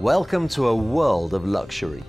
Welcome to a world of luxury.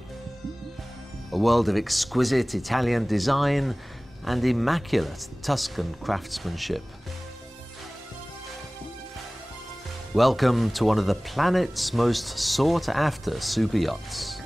A world of exquisite Italian design and immaculate Tuscan craftsmanship. Welcome to one of the planet's most sought after super yachts.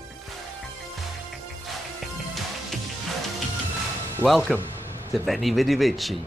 Welcome to Veni Vidi Vici.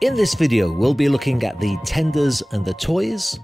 In this video, we'll be looking at the tenders and the toys,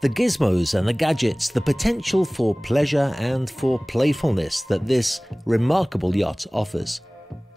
the gizmos and the gadgets, the potential for pleasure and for playfulness that this remarkable yacht offers,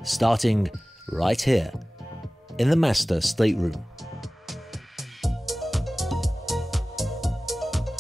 starting right here in the master stateroom.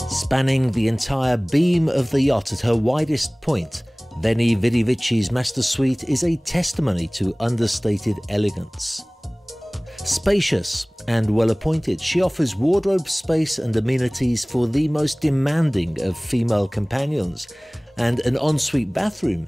Spanning the entire beam of the yacht at her widest point, Veni Vidi Vici's master suite is a testimony to understated elegance. Spacious and well appointed, she offers wardrobe space and amenities for the most demanding of female companions, and an ensuite bathroom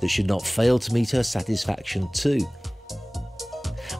that should not fail to meet her satisfaction too.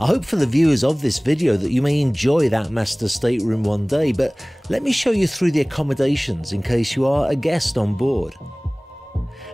I hope for the viewers of this video that you may enjoy that master stateroom one day, but let me show you through the accommodations in case you are a guest on board.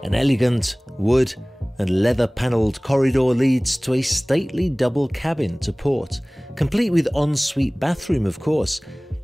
An elegant wood and leather panelled corridor leads to a stately double cabin to port, complete with ensuite bathroom, of course.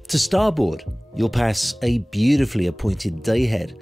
To starboard, you'll pass a beautifully appointed dayhead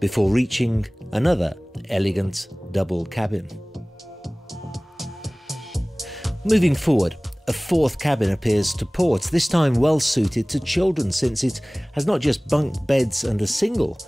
before reaching another elegant double cabin. Moving forward, a fourth cabin appears to port, this time well suited to children since it has not just bunk beds and a single,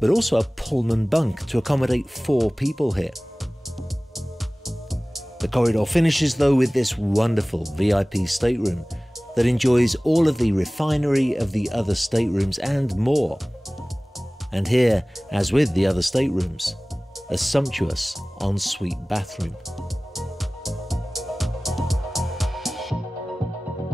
but also a Pullman bunk to accommodate four people here. The corridor finishes though with this wonderful VIP stateroom that enjoys all of the refinery of the other staterooms and more. And here, as with the other staterooms, a sumptuous ensuite bathroom.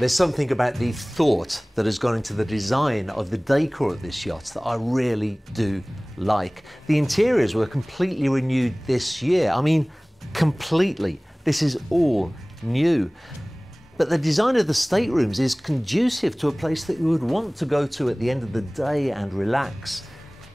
There's something about the thought that has gone into the design of the decor of this yacht that I really do like. The interiors were completely renewed this year. I mean, completely. This is all new. But the design of the staterooms is conducive to a place that you would want to go to at the end of the day and relax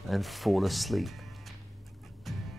and fall asleep.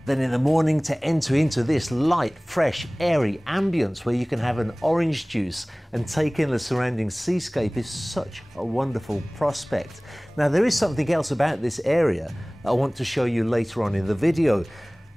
Then in the morning to enter into this light, fresh, airy ambience where you can have an orange juice and take in the surrounding seascape is such a wonderful prospect. Now there is something else about this area I want to show you later on in the video,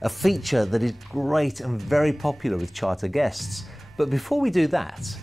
a feature that is great and very popular with charter guests. But before we do that,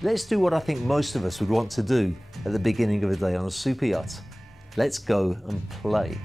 let's do what I think most of us would want to do at the beginning of a day on a super yacht. Let's go and play.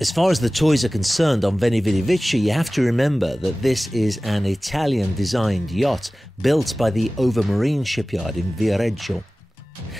As far as the toys are concerned on Veni Vidi Vici, you have to remember that this is an Italian designed yacht built by the Overmarine shipyard in Viareggio.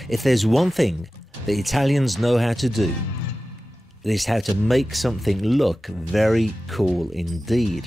If there's one thing the Italians know how to do, it is how to make something look very cool indeed.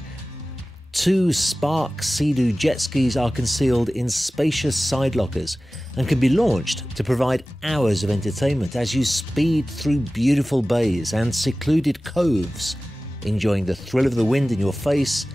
Two Spark Sea-Doo jet skis are concealed in spacious side lockers and can be launched to provide hours of entertainment as you speed through beautiful bays and secluded coves, enjoying the thrill of the wind in your face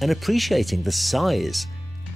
and appreciating the size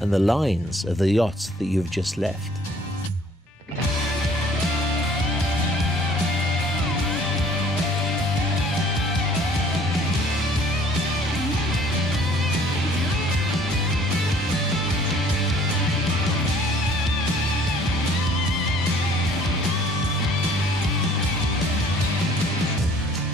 and the lines of the yacht that you've just left.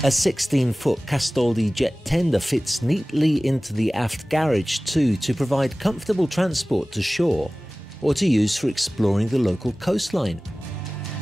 A 16 foot Castoldi jet tender fits neatly into the aft garage too to provide comfortable transport to shore or to use for exploring the local coastline.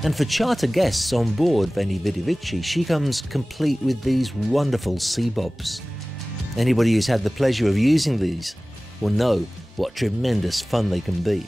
And for charter guests on board Veni Vidi Vici, she comes complete with these wonderful sea bobs. Anybody who's had the pleasure of using these will know what tremendous fun they can be.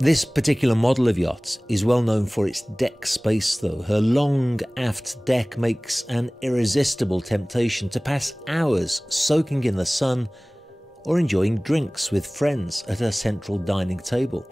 This particular model of yacht is well known for its deck space though. Her long aft deck makes an irresistible temptation to pass hours soaking in the sun or enjoying drinks with friends at her central dining table.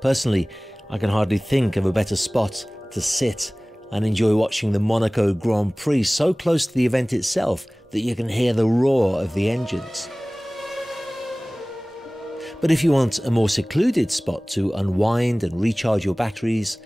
Personally, I can hardly think of a better spot to sit and enjoy watching the Monaco Grand Prix so close to the event itself that you can hear the roar of the engines. But if you want a more secluded spot to unwind and recharge your batteries,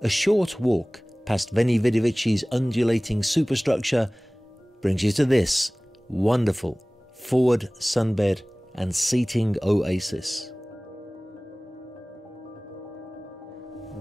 a short walk past Veni Vidi Vici's undulating superstructure brings you to this wonderful forward sunbed and seating oasis.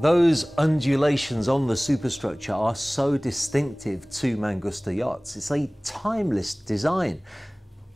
Those undulations on the superstructure are so distinctive to Mangusta yachts. It's a timeless design.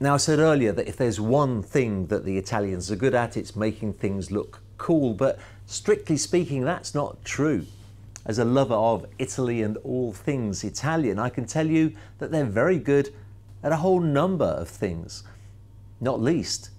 Now, I said earlier that if there's one thing that the Italians are good at, it's making things look cool, but strictly speaking, that's not true. As a lover of Italy and all things Italian, I can tell you that they're very good at a whole number of things. Not least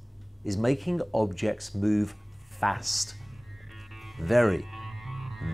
is making objects move fast. Very,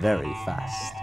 very fast.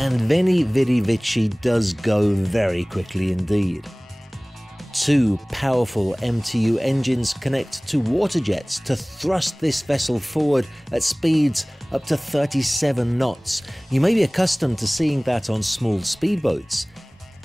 And Veni Vidi Vici does go very quickly indeed. Two powerful MTU engines connect to water jets to thrust this vessel forward at speeds up to 37 knots. You may be accustomed to seeing that on small speedboats,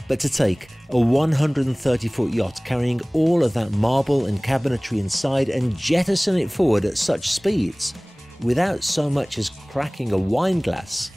but to take a 130 foot yacht carrying all of that marble and cabinetry inside and jettison it forward at such speeds without so much as cracking a wine glass,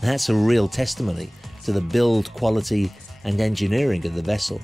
that's a real testimony to the build quality and engineering of the vessel.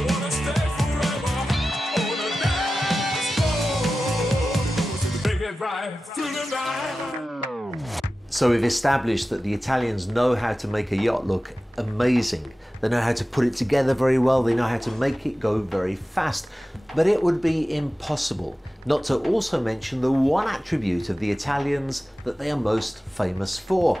So we've established that the Italians know how to make a yacht look amazing. They know how to put it together very well. They know how to make it go very fast. But it would be impossible not to also mention the one attribute of the Italians that they are most famous for.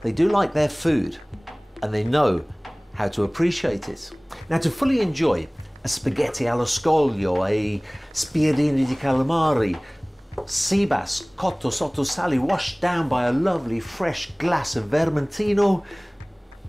They do like their food and they know how to appreciate it. Now to fully enjoy a spaghetti allo scoglio, a spiedini di calamari, sea bass cotto sotto sale washed down by a lovely fresh glass of vermentino,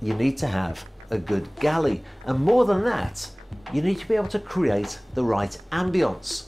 you need to have a good galley. And more than that, you need to be able to create the right ambience.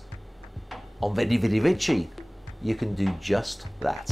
On Veni Vidi Vici, you can do just that.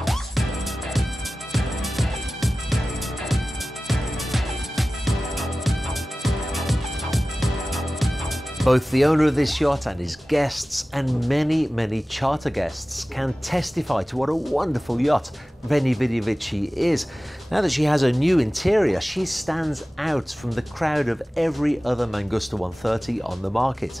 Both the owner of this yacht and his guests, and many, many charter guests, can testify to what a wonderful yacht Veni Vidi Vici is. Now that she has a new interior, she stands out from the crowd of every other Mangusta 130 on the market.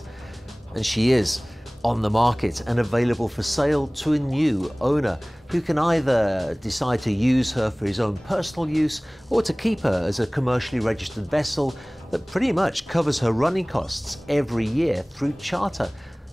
And she is on the market and available for sale to a new owner who can either decide to use her for his own personal use or to keep her as a commercially registered vessel that pretty much covers her running costs every year through charter.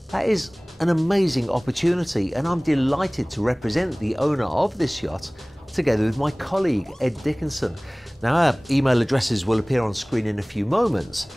That is an amazing opportunity, and I'm delighted to represent the owner of this yacht together with my colleague Ed Dickinson. Now, our email addresses will appear on screen in a few moments,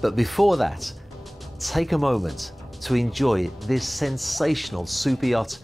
but before that, take a moment to enjoy this sensational super yacht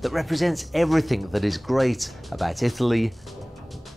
that represents everything that is great about Italy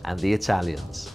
and the Italians.